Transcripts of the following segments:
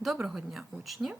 Доброго дня, учні!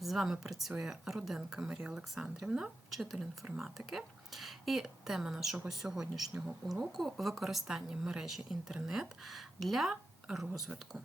З вами працює Руденка Марія Олександрівна, вчитель інформатики. І тема нашого сьогоднішнього уроку використання мережі інтернет для розвитку.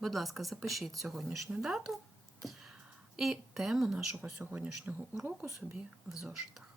Будь ласка, запишіть сьогоднішню дату і тему нашого сьогоднішнього уроку собі в зошитах.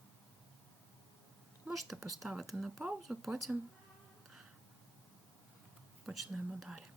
Можете поставити на паузу, потім почнемо далі.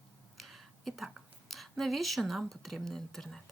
І так, навіщо нам потрібен інтернет?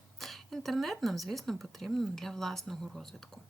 Інтернет нам, звісно, потрібен для власного розвитку.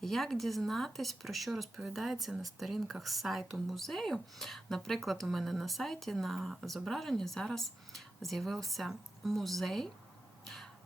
Як дізнатись, про що розповідається на сторінках сайту музею? Наприклад, у мене на сайті на зображенні зараз з'явився музей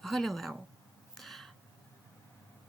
Галілео.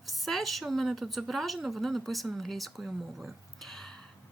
Все, що у мене тут зображено, воно написано англійською мовою.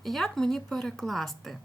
Як мені перекласти,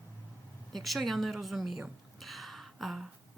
якщо я не розумію?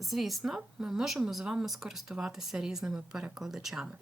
Звісно, ми можемо з вами скористуватися різними перекладачами.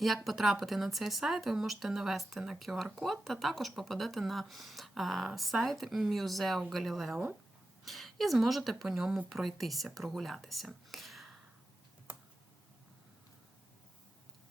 Як потрапити на цей сайт, ви можете навести на QR-код та також попадати на сайт Музеу Галілео і зможете по ньому пройтися, прогулятися.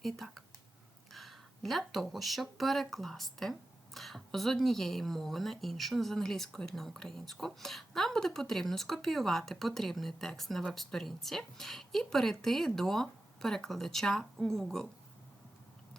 І так, для того, щоб перекласти з однієї мови на іншу, з англійської на українську, нам буде потрібно скопіювати потрібний текст на веб-сторінці і перейти до перекладача Google.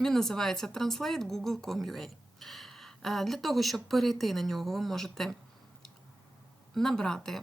Він називається Translate Google.com.ua. Е, для того, щоб перейти на нього, ви можете набрати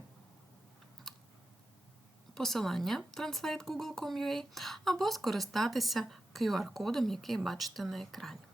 посилання Translate Google.com.ua або скористатися QR-кодом, який бачите на екрані.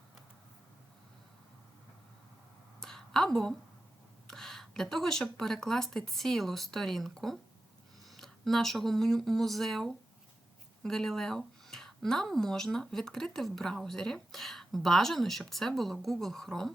Або для того, щоб перекласти цілу сторінку нашого музею Галілео, нам можна відкрити в браузері. Бажано, щоб це було Google Chrome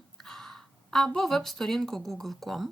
або веб-сторінку Google.com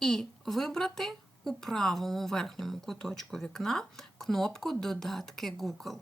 і вибрати у правому верхньому куточку вікна кнопку Додатки Google.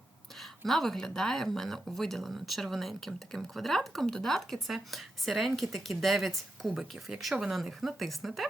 Вона виглядає в мене виділена червоненьким таким квадратиком. Додатки це сіренькі такі 9 кубиків. Якщо ви на них натиснете,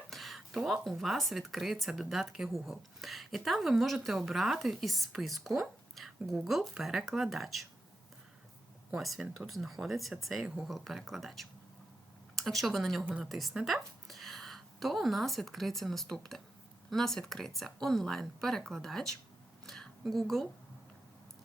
то у вас відкриються додатки Google. І там ви можете обрати із списку Google-перекладач. Ось він тут знаходиться, цей Google-перекладач. Якщо ви на нього натиснете, то у нас відкриється наступне. У нас відкриється онлайн-перекладач Google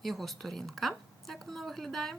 його сторінка, як вона виглядає.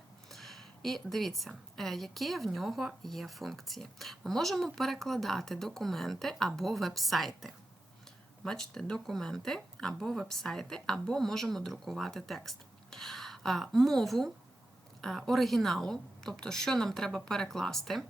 І дивіться, е, які в нього є функції. Ми можемо перекладати документи або веб-сайти. Бачите, документи або веб-сайти, або можемо друкувати текст. Мову оригіналу, тобто, що нам треба перекласти,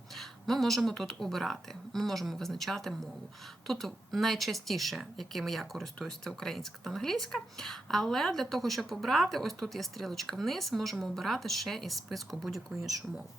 ми можемо тут обирати. Ми можемо визначати мову. Тут найчастіше, якими я користуюсь, це українська та англійська. Але для того, щоб обрати, ось тут є стрілочка вниз, можемо обирати ще із списку будь-яку іншу мову.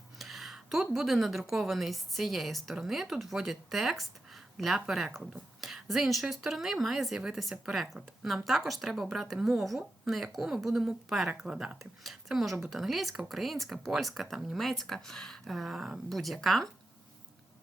Тут буде надрукований з цієї сторони, тут вводять текст для перекладу. З іншої сторони, має з'явитися переклад. Нам також треба обрати мову, на яку ми будемо перекладати. Це може бути англійська, українська, польська, там, німецька, е, будь-яка.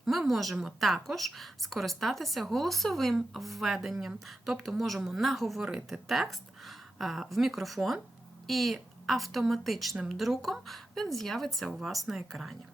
Ми можемо також скористатися голосовим введенням, тобто можемо наговорити текст е, в мікрофон, і автоматичним друком він з'явиться у вас на екрані.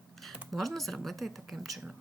Можна зробити і таким чином.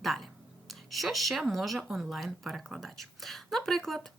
Далі. Що ще може онлайн-перекладач? Наприклад,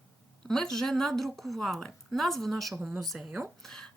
ми вже надрукували назву нашого музею,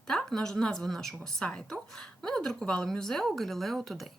так, назву нашого сайту. Ми надрукували музею Галілео Today.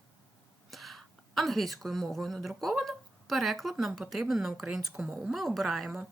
Англійською мовою надруковано, переклад нам потрібен на українську мову. Ми обираємо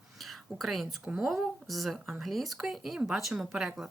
українську мову з англійської і бачимо переклад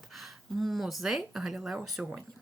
Музей Галілео сьогодні.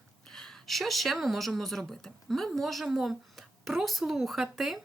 Що ще ми можемо зробити? Ми можемо прослухати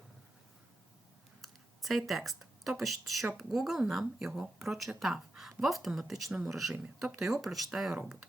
цей текст, тобто, щоб Google нам його прочитав в автоматичному режимі, тобто його прочитає робот.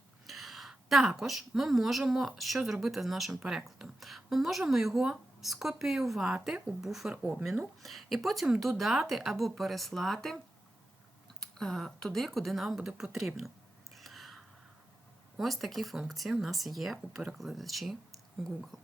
Також ми можемо що зробити з нашим перекладом? Ми можемо його скопіювати у буфер обміну і потім додати або переслати е, туди, куди нам буде потрібно. Ось такі функції у нас є у перекладачі Google.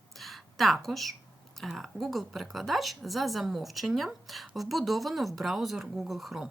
Також е, Google-перекладач за замовченням вбудовано в браузер Google Chrome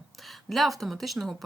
для автоматичного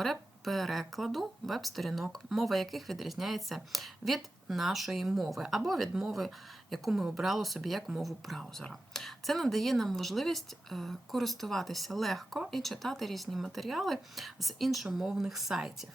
перекладу веб-сторінок, мова яких відрізняється від нашої мови або від мови, яку ми обрали собі як мову браузера. Це надає нам можливість е, користуватися легко і читати різні матеріали з іншомовних сайтів.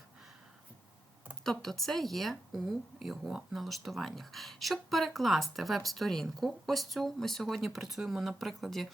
Тобто це є у його налаштуваннях. Щоб перекласти веб-сторінку, ось цю, ми сьогодні працюємо на прикладі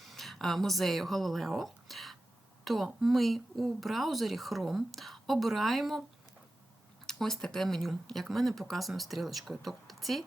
е, музею Галилео, то ми у браузері Chrome обираємо ось таке меню, як в мене показано стрілочкою. Тобто ці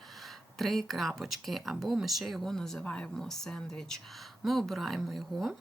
три крапочки, або ми ще його називаємо сендвіч. Ми обираємо його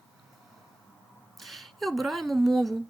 і обираємо мову,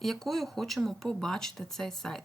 якою хочемо побачити цей сайт.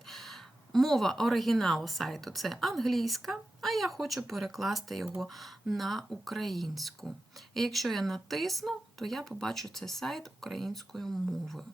Мова оригіналу сайту це англійська, а я хочу перекласти його на українську. І якщо я натисну, то я побачу цей сайт українською мовою.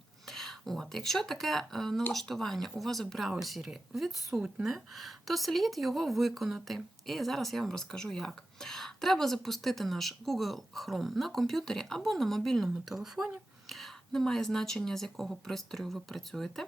От, Якщо таке е, налаштування у вас в браузері відсутне, то слід його виконати. І зараз я вам розкажу, як. Треба запустити наш Google Chrome на комп'ютері або на мобільному телефоні. Немає значення, з якого пристрою ви працюєте.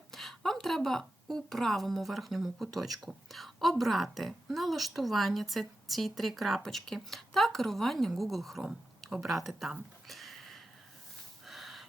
Вам треба у правому верхньому куточку обрати налаштування, це ці три крапочки, та керування Google Chrome. Обрати там.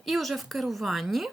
І вже в керуванні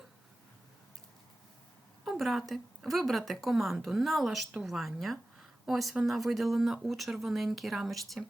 обрати, вибрати команду налаштування. Ось вона виділена у червоненькій рамочці.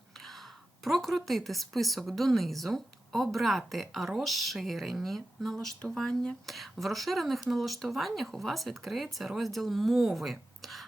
Прокрутити список донизу, обрати розширені налаштування. В розширених налаштуваннях у вас відкриється розділ мови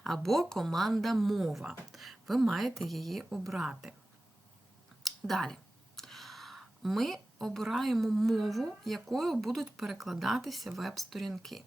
або команда мова. Ви маєте її обрати. Далі. Ми обираємо мову, якою будуть перекладатися веб-сторінки.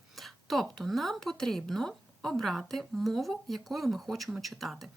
Тобто, нам потрібно обрати мову, якою ми хочемо читати.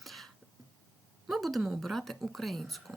Ми будемо обирати українську.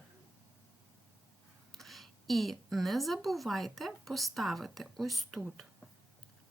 І не забувайте поставити ось тут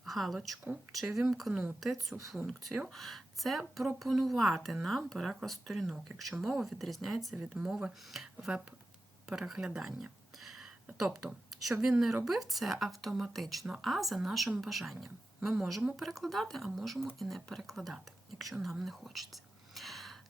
галочку чи вімкнути цю функцію. Це пропонувати нам переклад сторінок, якщо мова відрізняється від мови веб-переглядання. Тобто, щоб він не робив це автоматично, а за нашим бажанням. Ми можемо перекладати, а можемо і не перекладати, якщо нам не хочеться.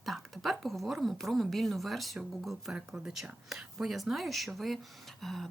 Так, тепер поговоримо про мобільну версію Google-перекладача. Бо я знаю, що ви е,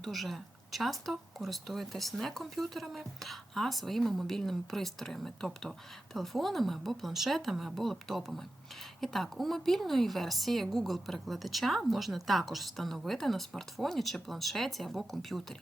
дуже часто користуєтесь не комп'ютерами, а своїми мобільними пристроями, тобто телефонами або планшетами, або лептопами. І так, у мобільної версії Google-перекладача можна також встановити на смартфоні чи планшеті або комп'ютері.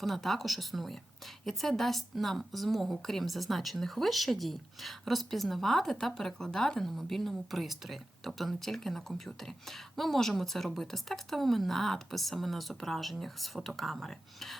Вона також існує. І це дасть нам змогу, крім зазначених вище дій, розпізнавати та перекладати на мобільному пристрої, тобто не тільки на комп'ютері. Ми можемо це робити з текстовими надписами на зображеннях з фотокамери.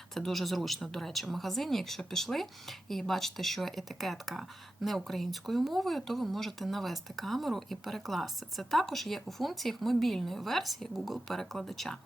Це дуже зручно, до речі, в магазині, якщо пішли і бачите, що етикетка не українською мовою, то ви можете навести камеру і перекласти. Це також є у функціях мобільної версії Google-перекладача.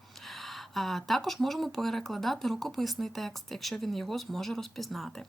А Також можемо перекладати рукописний текст, якщо він його зможе розпізнати.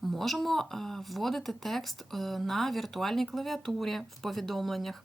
Можемо е, вводити текст е, на віртуальній клавіатурі в повідомленнях.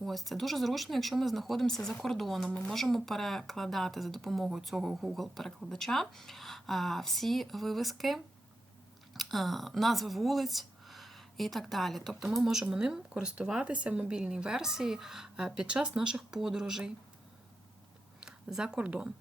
Ось це дуже зручно, якщо ми знаходимося за кордоном. Ми можемо перекладати за допомогою цього Google-перекладача е, всі вивіски, назви вулиць. І так далі. Тобто ми можемо ним користуватися в мобільній версії під час наших подорожей за кордон.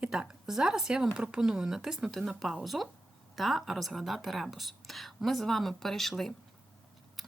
І так, зараз я вам пропоную натиснути на паузу та розгадати ребус. Ми з вами перейшли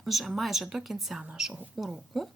вже майже до кінця нашого уроку,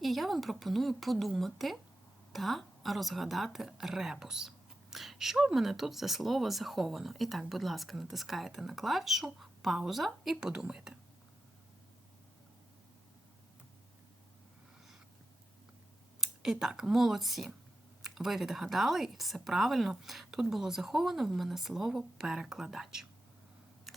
і я вам пропоную подумати та розгадати ребус. Що в мене тут за слово заховано? І так, будь ласка, натискаєте на клавішу пауза і подумайте. І так, молодці. Ви відгадали і все правильно. Тут було заховано в мене слово перекладач.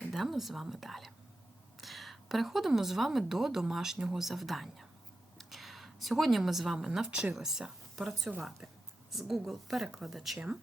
Йдемо з вами далі. Переходимо з вами до домашнього завдання. Сьогодні ми з вами навчилися працювати з Google-перекладачем.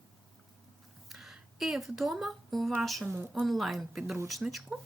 І вдома у вашому онлайн-підручничку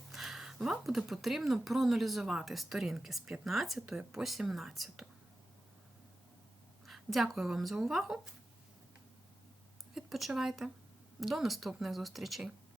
вам буде потрібно проаналізувати сторінки з 15 по 17. Дякую вам за увагу. Відпочивайте. До наступних зустрічей!